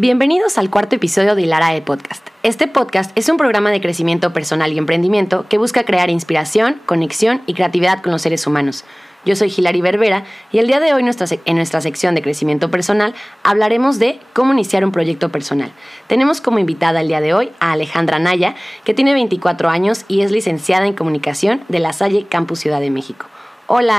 Bienvenidos al cuarto episodio de Hilarae Podcast. Este podcast es un programa de crecimiento personal y emprendimiento que busca crear inspiración, conexión y creatividad con los seres humanos. Yo soy Hilary Berbera y el día de hoy en nuestra sección de crecimiento personal hablaremos de cómo iniciar un proyecto personal. Tenemos como invitada el día de hoy a Alejandra Naya, que tiene 24 años y es licenciada en comunicación de la Salle Campus Ciudad de México. Hola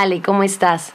Ale, ¿cómo estás?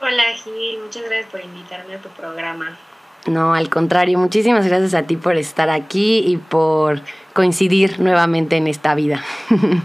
Hola Gil, muchas gracias por invitarme a tu programa. No, al contrario, muchísimas gracias a ti por estar aquí y por coincidir nuevamente en esta vida.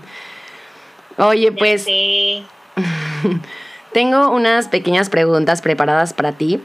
Oye, pues tengo unas pequeñas preguntas preparadas para ti,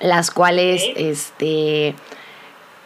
las cuales este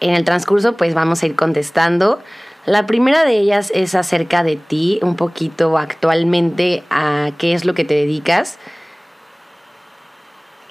en el transcurso pues vamos a ir contestando. La primera de ellas es acerca de ti, un poquito actualmente a qué es lo que te dedicas.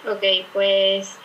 Ok, pues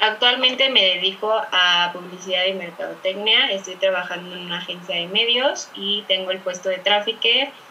Actualmente me dedico a publicidad y mercadotecnia. Estoy trabajando en una agencia de medios y tengo el puesto de tráfico.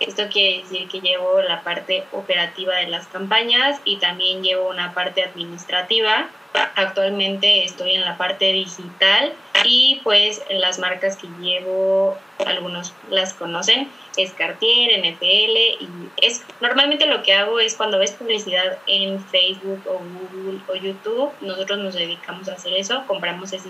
Esto quiere decir que llevo la parte operativa de las campañas y también llevo una parte administrativa. Actualmente estoy en la parte digital y pues las marcas que llevo, algunos las conocen, es Cartier, NFL y es normalmente lo que hago es cuando ves publicidad en Facebook o Google o YouTube, nosotros nos dedicamos a hacer eso, compramos ese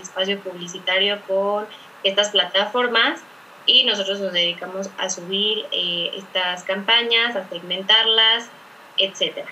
espacio publicitario con estas plataformas y nosotros nos dedicamos a subir eh, estas campañas, a segmentarlas, etcétera.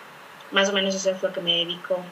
Más o menos eso es lo que me dedico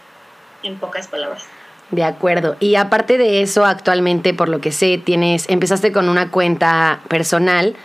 en pocas palabras. De acuerdo. Y aparte de eso, actualmente, por lo que sé, tienes, empezaste con una cuenta personal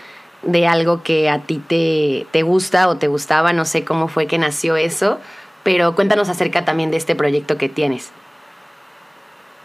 de algo que a ti te, te gusta o te gustaba, no sé cómo fue que nació eso, pero cuéntanos acerca también de este proyecto que tienes.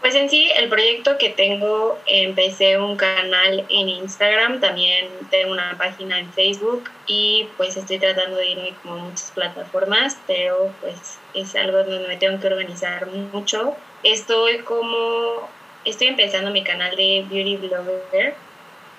Pues en sí, el proyecto que tengo, empecé un canal en Instagram, también tengo una página en Facebook y pues estoy tratando de irme como a muchas plataformas, pero pues es algo donde me tengo que organizar mucho. Estoy como, estoy empezando mi canal de Beauty Blogger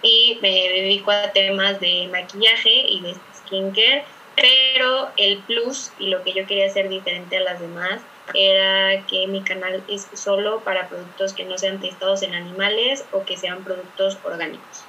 y me dedico a temas de maquillaje y de skincare, pero el plus y lo que yo quería hacer diferente a las demás era que mi canal es solo para productos que no sean testados en animales o que sean productos orgánicos.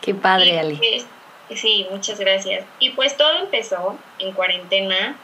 Qué padre, Ali. Pues, sí, muchas gracias. Y pues todo empezó en cuarentena,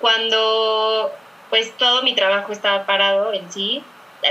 cuando pues todo mi trabajo estaba parado en sí.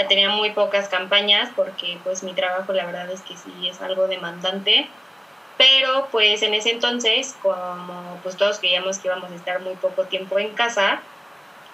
Tenía muy pocas campañas porque pues mi trabajo la verdad es que sí es algo demandante. Pero pues en ese entonces, como pues todos creíamos que íbamos a estar muy poco tiempo en casa,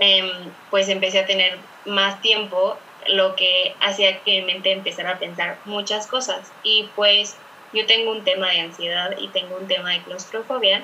Em, pues empecé a tener más tiempo, lo que hacía que mi mente empezara a pensar muchas cosas. Y pues yo tengo un tema de ansiedad y tengo un tema de claustrofobia.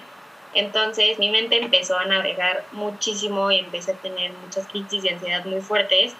Entonces mi mente empezó a navegar muchísimo y empecé a tener muchas crisis de ansiedad muy fuertes.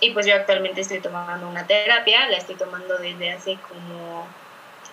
Y pues yo actualmente estoy tomando una terapia, la estoy tomando desde hace como,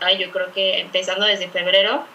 ay, yo creo que empezando desde febrero.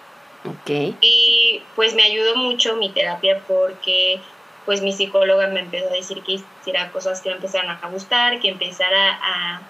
Okay. Y pues me ayudó mucho mi terapia porque pues mi psicóloga me empezó a decir que hiciera cosas que me empezaran a gustar, que empezara a,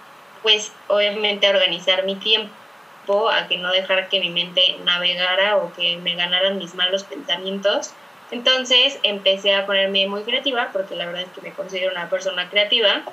pues obviamente a organizar mi tiempo, a que no dejara que mi mente navegara o que me ganaran mis malos pensamientos. Entonces empecé a ponerme muy creativa, porque la verdad es que me considero una persona creativa,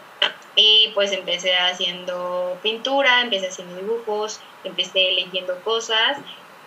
y pues empecé haciendo pintura, empecé haciendo dibujos, empecé leyendo cosas,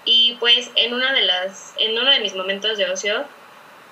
y pues en una de las, en uno de mis momentos de ocio,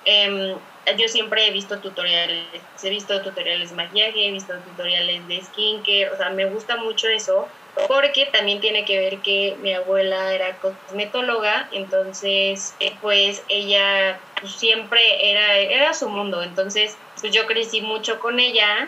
eh, yo siempre he visto tutoriales, he visto tutoriales de maquillaje, he visto tutoriales de skincare, o sea, me gusta mucho eso, porque también tiene que ver que mi abuela era cosmetóloga, entonces, eh, pues ella pues, siempre era, era su mundo, entonces, pues yo crecí mucho con ella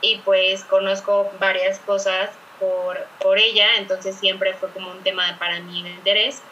y pues conozco varias cosas por, por ella, entonces siempre fue como un tema para mí de interés.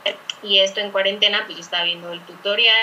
Y esto en cuarentena, pues yo estaba viendo el tutorial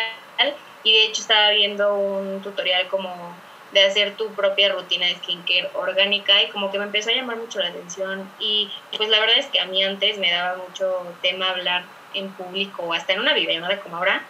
y de hecho estaba viendo un tutorial como de hacer tu propia rutina de skincare orgánica y como que me empezó a llamar mucho la atención. Y pues la verdad es que a mí antes me daba mucho tema hablar en público o hasta en una videollamada como ahora,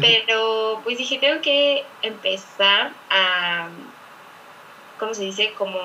pero pues dije tengo que empezar a, ¿cómo se dice? Como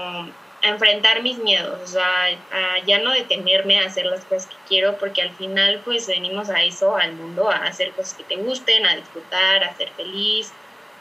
a enfrentar mis miedos, o a ya no detenerme a hacer las cosas que quiero, porque al final pues venimos a eso, al mundo, a hacer cosas que te gusten, a disfrutar, a ser feliz,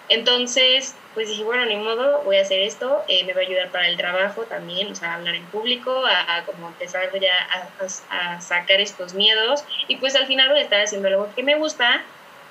Entonces, pues dije, bueno, ni modo, voy a hacer esto, eh, me va a ayudar para el trabajo también, o sea, hablar en público, a, como empezar ya a, a, sacar estos miedos y pues al final voy a estar haciendo algo que me gusta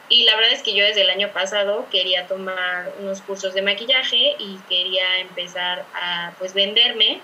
y la verdad es que yo desde el año pasado quería tomar unos cursos de maquillaje y quería empezar a pues venderme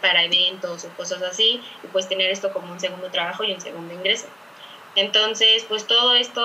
para eventos o cosas así y pues tener esto como un segundo trabajo y un segundo ingreso. Entonces, pues todo esto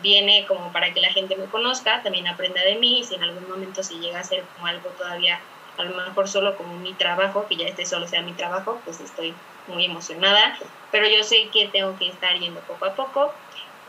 viene como para que la gente me conozca, también aprenda de mí y si en algún momento se llega a ser algo todavía, a lo mejor solo como mi trabajo, que ya este solo sea mi trabajo, pues estoy muy emocionada, pero yo sé que tengo que estar yendo poco a poco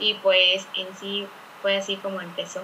y pues en sí fue así como empezó.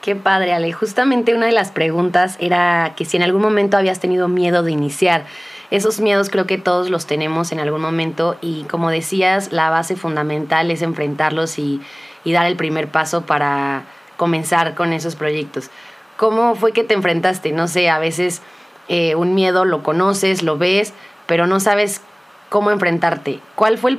Qué padre, Ale. Justamente una de las preguntas era que si en algún momento habías tenido miedo de iniciar. Esos miedos creo que todos los tenemos en algún momento y como decías, la base fundamental es enfrentarlos y, dar el primer paso para comenzar con esos proyectos. ¿Cómo fue que te enfrentaste? No sé, a veces eh, un miedo lo conoces, lo ves, pero no sabes cómo enfrentarte. ¿Cuál fue el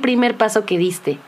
primer paso que diste?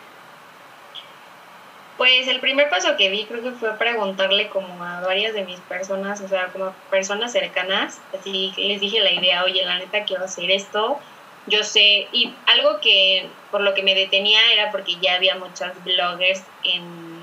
Pues el primer paso que vi creo que fue preguntarle como a varias de mis personas, o sea, como a personas cercanas, así les dije la idea, oye, la neta quiero hacer esto, yo sé, y algo que por lo que me detenía era porque ya había muchas bloggers en,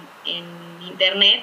internet,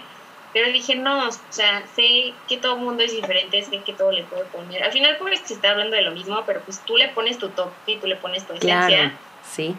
pero dije, no, o sea, sé que todo el mundo es diferente, sé que todo le puedo poner. Al final, pues se está hablando de lo mismo, pero pues tú le pones tu toque y tú le pones tu esencia. Claro, sí.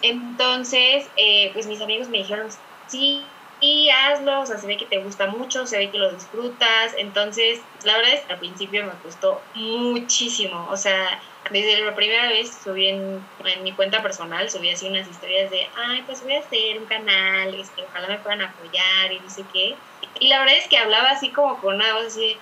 Entonces, eh, pues mis amigos me dijeron, sí, y hazlo, o sea, se ve que te gusta mucho, se ve que lo disfrutas. Entonces, la verdad es que al principio me costó muchísimo, o sea, desde la primera vez subí en, mi cuenta personal, subí así unas historias de, ay, pues voy a hacer un canal, este, ojalá me puedan apoyar y no sé qué. Y la verdad es que hablaba así como con una voz así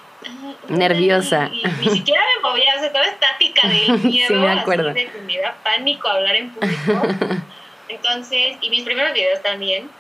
nerviosa. Y, ni siquiera me movía, o sea, estaba estática del miedo, sí, me acuerdo. Así de que me da pánico hablar en público. Entonces, y mis primeros videos también.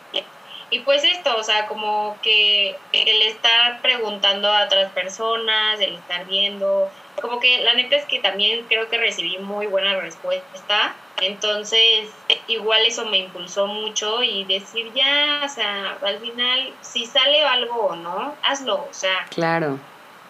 Y pues esto, o sea, como que el estar preguntando a otras personas, el estar viendo, como que la neta es que también creo que recibí muy buena respuesta. Entonces, igual eso me impulsó mucho y decir ya, o sea, al final, si sale algo o no, hazlo, o sea. Claro.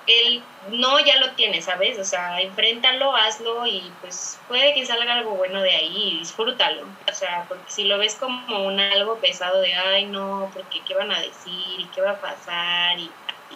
El no ya lo tienes, ¿sabes? O sea, enfréntalo, hazlo y pues puede que salga algo bueno de ahí y disfrútalo. O sea, porque si lo ves como un algo pesado de, ay, no, porque qué van a decir y qué va a pasar y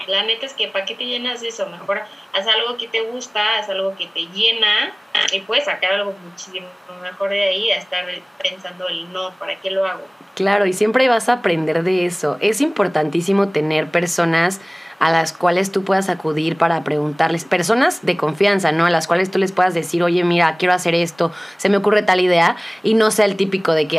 la neta es que ¿para qué te llenas de eso? Mejor haz algo que te gusta, haz algo que te llena y puedes sacar algo muchísimo mejor de ahí a estar pensando el no, ¿para qué lo hago? Claro, y siempre vas a aprender de eso. Es importantísimo tener personas a las cuales tú puedas acudir para preguntarles, personas de confianza, ¿no? A las cuales tú les puedas decir, oye, mira, quiero hacer esto, se me ocurre tal idea, y no sea el típico de que,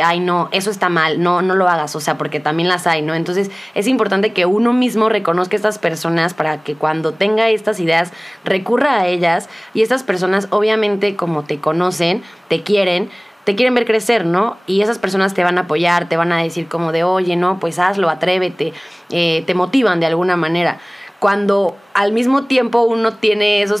ay, no, eso está mal, no, no lo hagas, o sea, porque también las hay, ¿no? Entonces es importante que uno mismo reconozca a estas personas para que cuando tenga estas ideas recurra a ellas y estas personas obviamente como te conocen, te quieren, te quieren ver crecer, ¿no? Y esas personas te van a apoyar, te van a decir como de, oye, no, pues hazlo, atrévete, eh, te motivan de alguna manera. Cuando al mismo tiempo uno tiene esos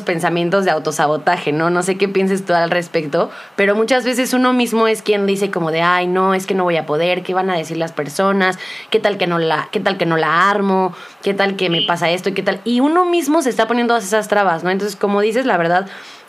pensamientos de autosabotaje, ¿no? No sé qué pienses tú al respecto, pero muchas veces uno mismo es quien dice como de, ay, no, es que no voy a poder, ¿qué van a decir las personas? ¿Qué tal que no la, qué tal que no la armo? ¿Qué tal que me pasa esto? ¿Qué tal? Y uno mismo se está poniendo todas esas trabas, ¿no? Entonces, como dices, la verdad,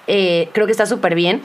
eh, creo que está súper bien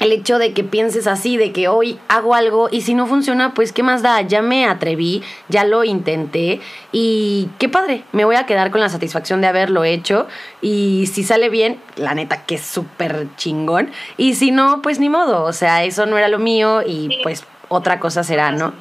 el hecho de que pienses así, de que hoy hago algo y si no funciona, pues qué más da, ya me atreví, ya lo intenté y qué padre, me voy a quedar con la satisfacción de haberlo hecho y si sale bien, la neta que es súper chingón y si no, pues ni modo, o sea, eso no era lo mío y pues otra cosa será, ¿no?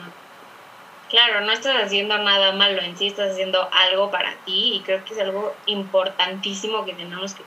Claro, no estás haciendo nada malo en sí, estás haciendo algo para ti y creo que es algo importantísimo que tenemos que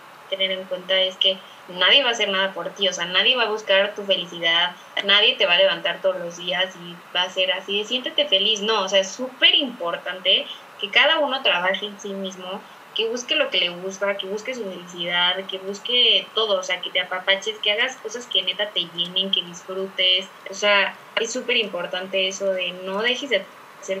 tener en cuenta es que nadie va a hacer nada por ti, o sea, nadie va a buscar tu felicidad, nadie te va a levantar todos los días y va a ser así siéntete feliz, no, o sea, es súper importante que cada uno trabaje en sí mismo, que busque lo que le gusta, que busque su felicidad, que busque todo, o sea, que te apapaches, que hagas cosas que neta te llenen, que disfrutes, o sea, es súper importante eso de no dejes de hacer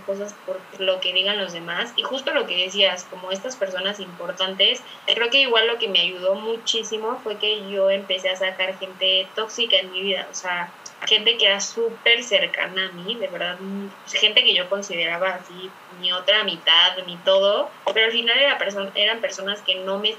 cosas por lo que digan los demás. Y justo lo que decías, como estas personas importantes, creo que igual lo que me ayudó muchísimo fue que yo empecé a sacar gente tóxica en mi vida, o sea, gente que era súper cercana a mí, de verdad, gente que yo consideraba así mi otra mitad, mi todo, pero al final era eran personas que no me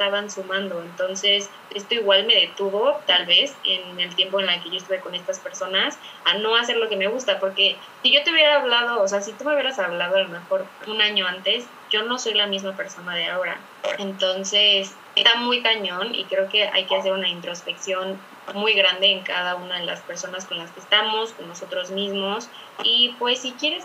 estaban sumando. Entonces, esto igual me detuvo, tal vez, en el tiempo en el que yo estuve con estas personas, a no hacer lo que me gusta, porque si yo te hubiera hablado, o sea, si tú me hubieras hablado a lo mejor un año antes, yo no soy la misma persona de ahora. Entonces, está muy cañón y creo que hay que hacer una introspección muy grande en cada una de las personas con las que estamos, con nosotros mismos. Y pues si quieres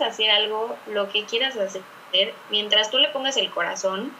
hacer algo, lo que quieras hacer, mientras tú le pongas el corazón,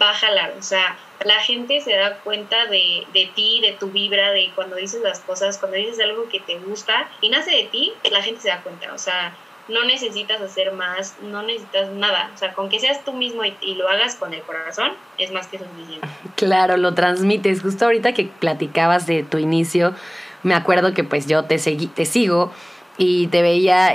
va a jalar. O sea, la gente se da cuenta de, de ti, de tu vibra, de cuando dices las cosas, cuando dices algo que te gusta y nace de ti, la gente se da cuenta. O sea, no necesitas hacer más, no necesitas nada. O sea, con que seas tú mismo y, lo hagas con el corazón, es más que suficiente. Claro, lo transmites. Justo ahorita que platicabas de tu inicio, me acuerdo que pues yo te, seguí, te sigo y te veía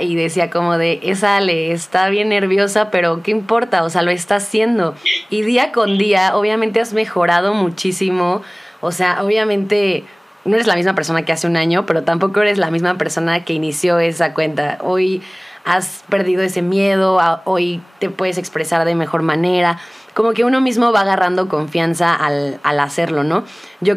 y decía como de, esa Ale está bien nerviosa, pero ¿qué importa? O sea, lo está haciendo. Y día con día, obviamente has mejorado muchísimo. O sea, obviamente no eres la misma persona que hace un año, pero tampoco eres la misma persona que inició esa cuenta. Hoy has perdido ese miedo, hoy te puedes expresar de mejor manera. Como que uno mismo va agarrando confianza al, al hacerlo, ¿no? Yo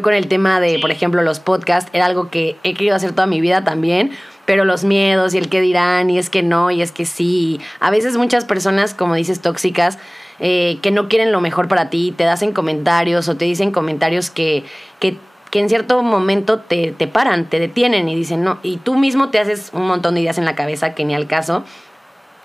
con el tema de, por ejemplo, los podcasts, era algo que he querido hacer toda mi vida también pero los miedos y el que dirán y es que no y es que sí. A veces muchas personas, como dices, tóxicas, eh, que no quieren lo mejor para ti, te hacen comentarios o te dicen comentarios que, que, que en cierto momento te, te paran, te detienen y dicen no. Y tú mismo te haces un montón de ideas en la cabeza que ni al caso.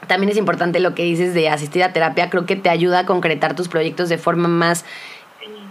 También es importante lo que dices de asistir a terapia, creo que te ayuda a concretar tus proyectos de forma más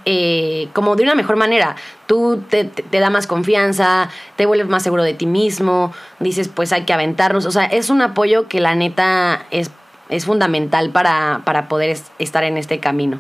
eh, como de una mejor manera. Tú te, te, da más confianza, te vuelves más seguro de ti mismo, dices, pues hay que aventarnos. O sea, es un apoyo que la neta es, es fundamental para, para poder estar en este camino.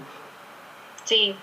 Sí,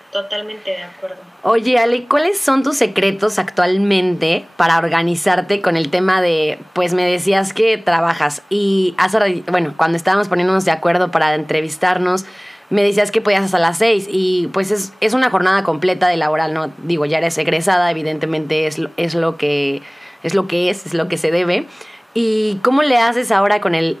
totalmente de acuerdo. Oye, Ale, ¿cuáles son tus secretos actualmente para organizarte con el tema de, pues me decías que trabajas y hace, bueno, cuando estábamos poniéndonos de acuerdo para entrevistarnos, me decías que podías hasta las seis y pues es, es, una jornada completa de laboral, ¿no? Digo, ya eres egresada, evidentemente es, es, lo que, es lo que es, es lo que se debe. ¿Y cómo le haces ahora con el,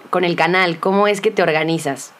con el canal? ¿Cómo es que te organizas?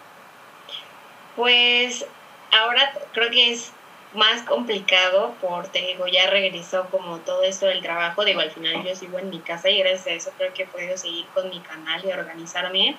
Pues ahora creo que es más complicado porque, digo, ya regresó como todo esto del trabajo, digo, al final yo sigo en mi casa y gracias a eso creo que he podido seguir con mi canal y organizarme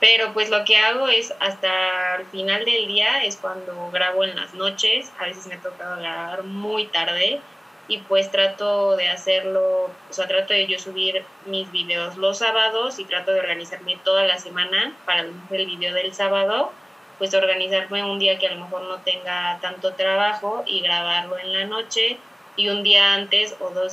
pero pues lo que hago es hasta el final del día es cuando grabo en las noches, a veces me ha tocado grabar muy tarde y pues trato de hacerlo, o sea, trato de yo subir mis videos los sábados y trato de organizarme toda la semana para el video del sábado, pues organizarme un día que a lo mejor no tenga tanto trabajo y grabarlo en la noche y un día antes o dos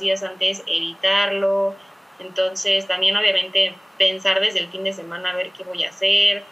días antes editarlo, entonces, también obviamente pensar desde el fin de semana a ver qué voy a hacer,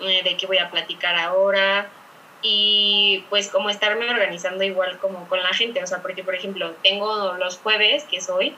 eh, de qué voy a platicar ahora y pues como estarme organizando igual como con la gente, o sea, porque por ejemplo, tengo los jueves, que es hoy,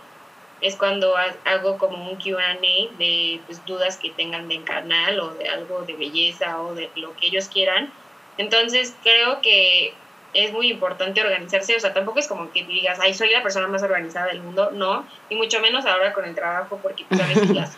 es cuando hago como un Q&A de pues, dudas que tengan del canal o de algo de belleza o de lo que ellos quieran. Entonces, creo que es muy importante organizarse, o sea, tampoco es como que digas, ay, soy la persona más organizada del mundo, no, y mucho menos ahora con el trabajo, porque pues, a veces las,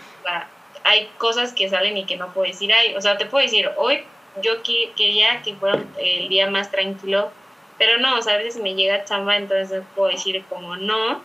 hay cosas que salen y que no puedes decir, ay, o sea, te puedo decir, hoy yo quería que fuera el día más tranquilo, pero no, o sea, a veces me llega chamba, entonces puedo decir como no,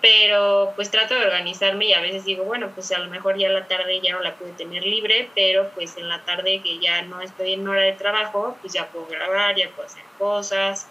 pero pues trato de organizarme y a veces digo, bueno, pues a lo mejor ya la tarde ya no la pude tener libre, pero pues en la tarde que ya no estoy en hora de trabajo, pues ya puedo grabar, ya puedo hacer cosas.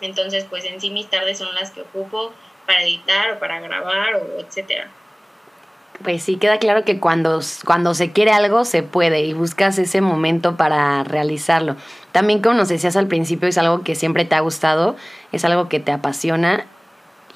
Entonces, pues en sí mis tardes son las que ocupo para editar o para grabar o etcétera. Pues sí, queda claro que cuando, cuando se quiere algo se puede y buscas ese momento para realizarlo. También como nos decías al principio, es algo que siempre te ha gustado, es algo que te apasiona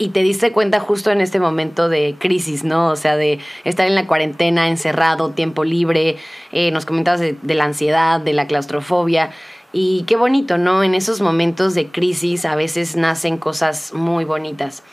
y te diste cuenta justo en este momento de crisis, ¿no? O sea, de estar en la cuarentena, encerrado, tiempo libre, eh, nos comentabas de, la ansiedad, de la claustrofobia. Y qué bonito, ¿no? En esos momentos de crisis a veces nacen cosas muy bonitas.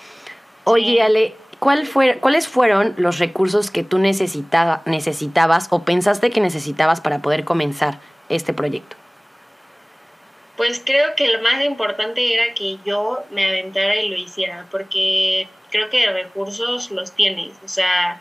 Oye, Ale, ¿cuál fue, ¿cuáles fueron los recursos que tú necesitaba, necesitabas o pensaste que necesitabas para poder comenzar este proyecto? Pues creo que lo más importante era que yo me aventara y lo hiciera, porque creo que recursos los tienes, o sea,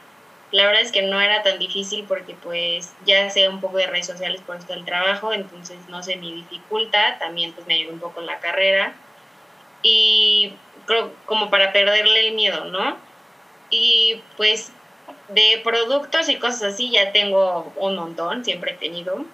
la verdad es que no era tan difícil porque pues ya sé un poco de redes sociales por esto del trabajo, entonces no se me dificulta, también pues me ayudó un poco en la carrera. Y creo como para perderle el miedo, ¿no? Y pues de productos y cosas así ya tengo un montón, siempre he tenido,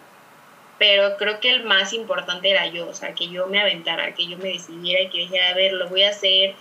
pero creo que el más importante era yo, o sea, que yo me aventara, que yo me decidiera y que dijera, a ver, lo voy a hacer,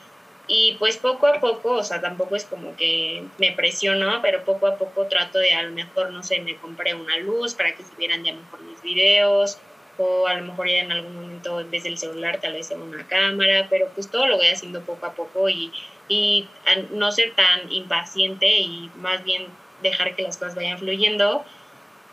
y pues poco a poco, o sea, tampoco es como que me presiono, pero poco a poco trato de a lo mejor, no sé, me compré una luz para que se vieran ya mejor mis videos, o a lo mejor ya en algún momento en vez del celular tal vez en una cámara, pero pues todo lo voy haciendo poco a poco y, y no ser tan impaciente y más bien dejar que las cosas vayan fluyendo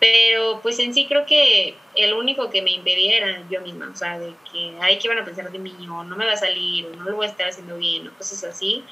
pero pues en sí creo que el único que me impedía era yo misma, o sea, de que, ay, ¿qué van a pensar de mí? O no me va a salir, o no lo voy a estar haciendo bien, o cosas así.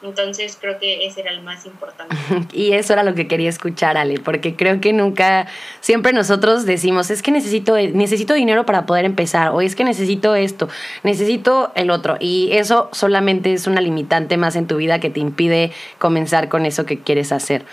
Entonces creo que ese era el más importante. y eso era lo que quería escuchar, Ale, porque creo que nunca, siempre nosotros decimos, es que necesito, necesito dinero para poder empezar, o es que necesito esto, necesito el otro. Y eso solamente es una limitante más en tu vida que te impide comenzar con eso que quieres hacer.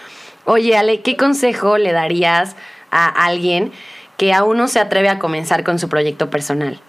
Oye, Ale, ¿qué consejo le darías a alguien que aún no se atreve a comenzar con su proyecto personal?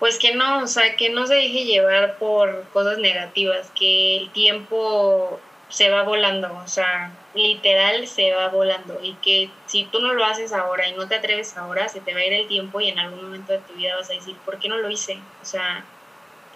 Pues que no, o sea, que no se deje llevar por cosas negativas, que el tiempo se va volando, o sea, literal se va volando y que si tú no lo haces ahora y no te atreves ahora, se te va a ir el tiempo y en algún momento de tu vida vas a decir, ¿por qué no lo hice? O sea,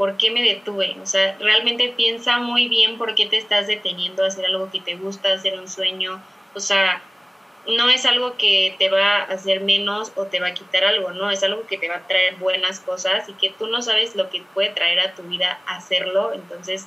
¿por qué me detuve? O sea, realmente piensa muy bien por qué te estás deteniendo a hacer algo que te gusta, hacer un sueño. O sea, no es algo que te va a hacer menos o te va a quitar algo, no, es algo que te va a traer buenas cosas y que tú no sabes lo que puede traer a tu vida hacerlo, entonces,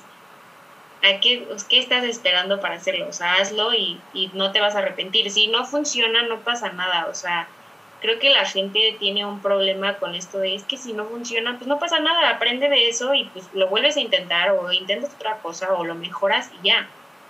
¿a qué, qué estás esperando para hacerlo? O sea, hazlo y, y no te vas a arrepentir. Si no funciona, no pasa nada, o sea, creo que la gente tiene un problema con esto de es que si no funciona, pues no pasa nada, aprende de eso y pues lo vuelves a intentar o intentas otra cosa o lo mejoras y ya.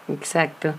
Exacto.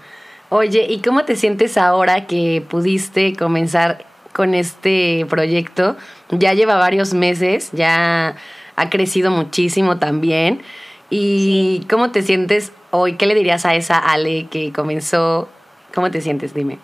Oye, ¿y cómo te sientes ahora que pudiste comenzar con este proyecto? Ya lleva varios meses, ya ha crecido muchísimo también. ¿Y cómo te sientes hoy? ¿Qué le dirías a esa Ale que comenzó? ¿Cómo te sientes? Dime.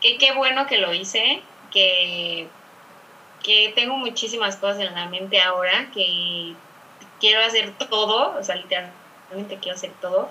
Que qué bueno que lo hice, que, que tengo muchísimas cosas en la mente ahora, que quiero hacer todo, o sea, literalmente quiero hacer todo,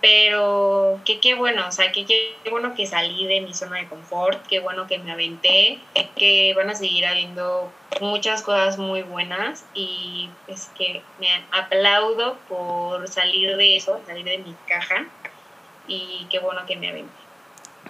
pero que qué bueno, o sea, que qué bueno que salí de mi zona de confort, qué bueno que me aventé, que van a seguir habiendo muchas cosas muy buenas y es que me aplaudo por salir de eso, salir de mi caja y qué bueno que me aventé.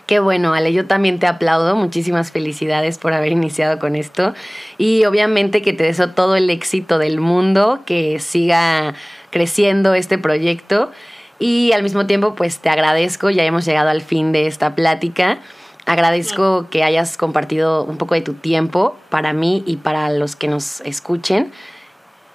Qué bueno, Ale, yo también te aplaudo. Muchísimas felicidades por haber iniciado con esto. Y obviamente que te deseo todo el éxito del mundo, que siga creciendo este proyecto. Y al mismo tiempo, pues te agradezco, ya hemos llegado al fin de esta plática. Agradezco que hayas compartido un poco de tu tiempo para mí y para los que nos escuchen.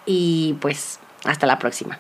Y pues hasta la próxima.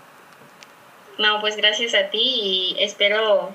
No, pues gracias a ti y espero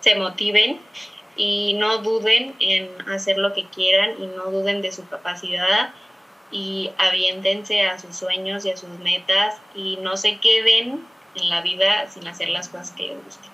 se motiven y no duden en hacer lo que quieran y no duden de su capacidad y aviéntense a sus sueños y a sus metas y no se queden en la vida sin hacer las cosas que les gusten.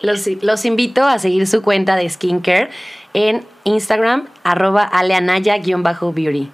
Los, los invito a seguir su cuenta de skincare en Instagram, arroba aleanaya-beauty.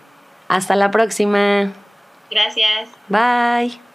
Hasta la próxima. Gracias. Bye.